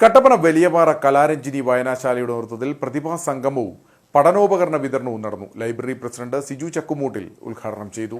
കട്ടപ്പന വലിയപാറ കലാരഞ്ജിനി വായനാശാലയുടെ നേതൃത്വത്തിൽ പ്രതിഭാ സംഗമവും പഠനോപകരണ വിതരണവും നടന്നു. ലൈബ്രറി പ്രസിഡന്റ് സിജു ചക്കുമൂട്ടിൽ ഉദ്ഘാടനം ചെയ്തു.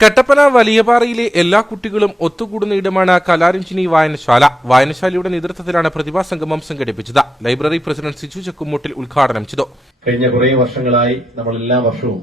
കട്ടപ്പന വലിയപാറയിലെ എല്ലാ കുട്ടികളും ഒത്തുകൂടുന്ന ഇടമാണ് കലാരഞ്ജിനി വായനശാല. വായനശാലയുടെ നേതൃത്വത്തിലാണ് പ്രതിഭാ സംഗമം സംഘടിപ്പിച്ചത്. ലൈബ്രറി പ്രസിഡന്റ് സിജു ചക്കുമൂട്ടിൽ ഉദ്ഘാടനം ചെയ്തു. കഴിഞ്ഞ കുറേ വർഷങ്ങളായി നമ്മൾ എല്ലാ വർഷവും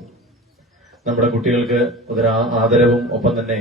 നമ്മുടെ കുട്ടികൾക്ക് ഒരു ആദരവും ഒപ്പം തന്നെ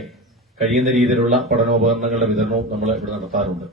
കഴിയുന്ന രീതിയിലുള്ള പഠനോപകരണങ്ങളുടെ വിതരണവും നമ്മൾ ഇവിടെ നടത്താറുണ്ട്.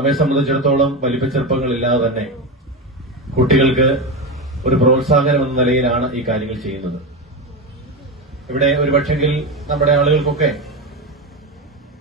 നമ്മെ സംബന്ധിച്ചിടത്തോളം വലിപ്പച്ചെറുപ്പങ്ങളില്ലാതെ തന്നെ കുട്ടികൾക്ക് ഒരു പ്രോത്സാഹനം എന്ന നിലയിലാണ് ഈ കാര്യങ്ങൾ ചെയ്യുന്നത്. ഇവിടെ ഒരു പക്ഷെങ്കിൽ നമ്മുടെ ആളുകൾക്കൊക്കെ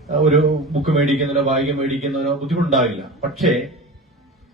ഒരു ബുക്ക് മേടിക്കുന്നതിനോ ബാഗ് മേടിക്കുന്നതിനോ ബുദ്ധിമുട്ടുണ്ടാവില്ല. പക്ഷേ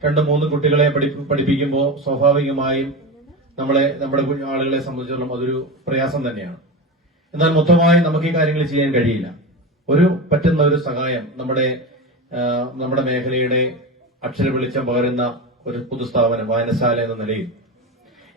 രണ്ട് മൂന്ന് കുട്ടികളെ പഠിപ്പിക്കുമ്പോൾ സ്വാഭാവികമായും നമ്മളെ നമ്മുടെ ആളുകളെ സംബന്ധിച്ചിടത്തോളം അതൊരു പ്രയാസം തന്നെയാണ്. എന്നാൽ മൊത്തമായി നമുക്ക് ഈ കാര്യങ്ങൾ ചെയ്യാൻ കഴിയില്ല. ഒരു പറ്റുന്ന ഒരു സഹായം നമ്മുടെ നമ്മുടെ മേഖലയുടെ അക്ഷര വെളിച്ചം പകരുന്ന ഒരു പൊതുസ്ഥാപനം വായനശാല എന്ന നിലയിൽ.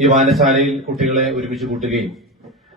ഈ വായനശാലയിൽ കുട്ടികളെ ഒരുമിച്ച് കൂട്ടുകയും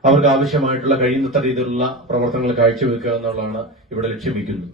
അവർക്ക് ആവശ്യമായിട്ടുള്ള കഴിയുന്നത്ര രീതിയിലുള്ള പ്രവർത്തനങ്ങൾ കാഴ്ചവെക്കുക എന്നുള്ളതാണ് ഇവിടെ ലക്ഷ്യം വയ്ക്കുന്നത്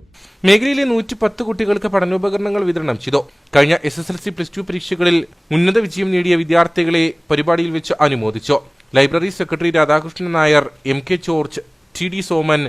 മേഖലയിലെ നൂറ്റി പത്ത് കുട്ടികൾക്ക് പഠനോപകരണങ്ങൾ വിതരണം ചെയ്തു. കഴിഞ്ഞ S S L C plus two പരീക്ഷകളിൽ ഉന്നത വിജയം നേടിയ വിദ്യാർത്ഥികളെ പരിപാടിയിൽ വെച്ച് അനുമോദിച്ചു. Library secretary Radhakrishnan Nair M K George T D Soman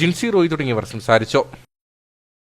Jincy Roy തുടങ്ങിയവർ സംസാരിച്ചു.